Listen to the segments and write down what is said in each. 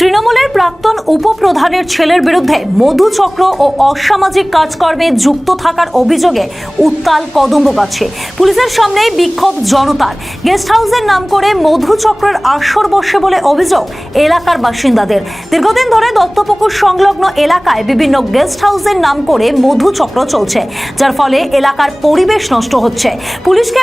তৃণমূলের প্রাক্তন উপপ্রধানের ছেলের বিরুদ্ধে মধুচক্র ও অসামাজিক কাজকর্মে যুক্ত থাকার অভিযোগে উত্তাল কদম্বগাছি পুলিশের সামনেই বিক্ষোভ জনতার। গেস্ট হাউসের নাম করে মধুচক্রের আসর বসে বলে অভিযোগ এলাকার বাসিন্দাদের। দীর্ঘদিন ধরে দত্তপুকুর সংলগ্ন এলাকায় বিভিন্ন গেস্ট হাউসের নাম করে মধুচক্র চলছে, যার ফলে এলাকার পরিবেশ নষ্ট হচ্ছে। পুলিশকে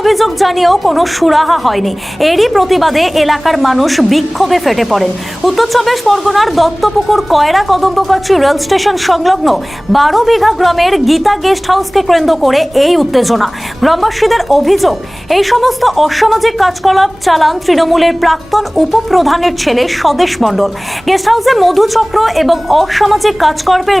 অভিযোগ জানিয়েও কোনো সুরাহা হয়নি। এরই প্রতিবাদে এলাকার মানুষ বিক্ষোভে ফেটে পড়েন। উত্তর চব্বিশ পরগনার দত্তপুকুর কয়রা কদম্বগাছি রেল স্টেশন সংলগ্ন বারো বিঘা গ্রামের গীতা গেস্ট হাউসকে কেন্দ্র করে এই উত্তেজনা। গ্রামবাসীদের অভিযোগ, এই সমস্ত অসামাজিক কাজকলাপ চালান তৃণমূলের প্রাক্তন উপপ্রধানের ছেলে স্বদেশ মণ্ডল। গেস্ট হাউসে মধুচক্র এবং অসামাজিক কাজকর্মের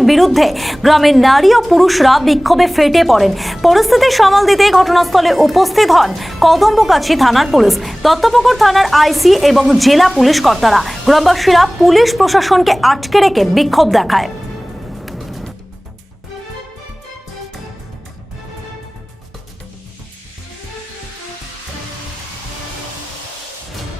বিরুদ্ধে গ্রামের নারী ও পুরুষরা বিক্ষোভে ফেটে পড়েন। পরিস্থিতি সামাল দিতে ঘটনাস্থলে উপস্থিত হন কদম্বগাছি থানার পুলিশ। দত্তপুকুর থানার আইসি এবং জেলা পুলিশ কর্তারা। গ্রামবাসীরা পুলিশ প্রশাসনকে আটকে রেখে বিক্ষোভ দেখায়।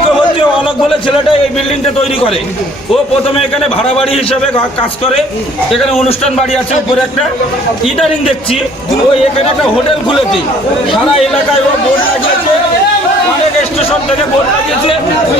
হচ্ছে অলোক বলে ছেলেটা এই বিল্ডিংটা তৈরি করে। ও প্রথমে এখানে ভাড়া বাড়ি হিসেবে কাজ করে। এখানে অনুষ্ঠান বাড়ি আছে উপরে একটা। ইদানিং দেখছি, ও এখানে একটা হোটেল খুলেছে। সারা এলাকায় ও বোর্ড লাগিয়েছে। অনেক স্টেশন থেকে বোর্ড লাগিয়েছে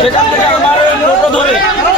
সেখান থেকে আমার টোটো ধরে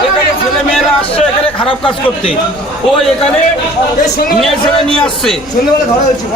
এখানে ছেলে মেয়েরা আসছে এখানে খারাপ কাজ করতে। ও এখানে মেয়ে ছেলে নিয়ে আসছে।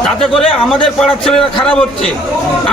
তাতে করে আমাদের পাড়ার ছেলেরা খারাপ হচ্ছে।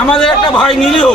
আমাদের একটা ভাই নিরীহ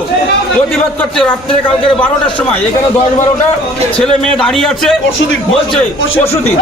প্রতিবাদ করছে রাত্রে কালকে বারোটার সময়। এখানে দশ বারোটা ছেলে মেয়ে দাঁড়িয়ে আছে। বলছে পশুদিন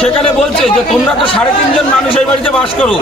সেখানে বলছে যে তোমরা তো সাড়ে তিনজন মানুষ এই বাড়িতে বাস করো।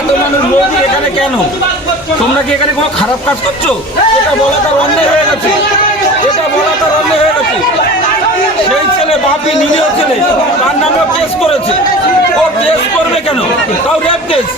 এত মানুষ বৌদি এখানে কেন? তোমরা কি এখানে কোনো খারাপ কাজ করছ? এটা বলা তার অন্যায় হয়ে গেছে এটা বলা তার অন্যায় হয়ে গেছে সেই ছেলে বাপি নিরীহ ছেলে তার নামেও কেস করেছে ও কেস করবে কেন তাও রেপ কেস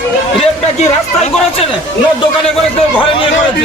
রেপটা কি রাস্তায় করেছে? না দোকানে করেছে ঘরে নিয়ে করেছে?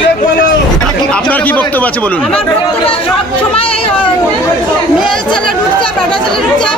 আপনার কি বক্তব্য আছে বলুন? সব সময় মেয়ে ছেলে ঢুকছে বেটা ছেলে ঢুকছে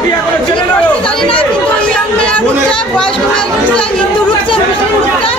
জানি না কিন্তু ইয়ং মেয়ে ঢুকছে বয়স্ক মেয়ে ঢুকছে হিন্দু ঢুকছে মুসলিম ঢুকছে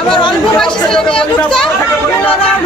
আমার অল্প বয়সী ছেলে মেয়ে ঢুকছে আর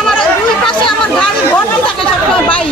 আমার এই দুই পাশে আমার গাড়ি ভর্তি থাকে সবসময় বাইক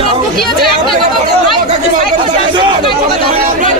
লোক ঢুকিয়েছে একটা কথা যে বাইক সাইড করে সাইড করে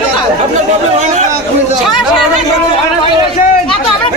ঢুকাও আপনার প্রবলেম হয় না সাহেব সাহেব এত আমরা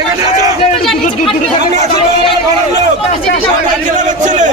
জানিয়েছি আমরা আছি পাড়ার লোক আমরা জেলার ছেলে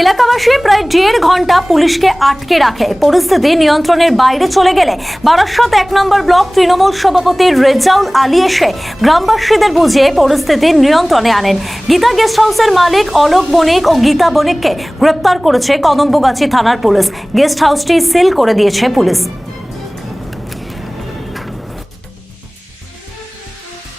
এলাকাবাসী প্রায় দেড় ঘণ্টা পুলিশকে আটকে রাখে। পরিস্থিতি নিয়ন্ত্রণের বাইরে চলে গেলে বারাসত এক নম্বর ব্লক তৃণমূল সভাপতি রেজাউল আলী এসে গ্রামবাসীদের বুঝিয়ে পরিস্থিতি নিয়ন্ত্রণে আনেন। গীতা গেস্ট হাউসের মালিক অলোক বণিক ও গীতা বণিককে গ্রেপ্তার করেছে কদম্বগাছি থানার পুলিশ। গেস্ট হাউসটি সিল করে দিয়েছে পুলিশ।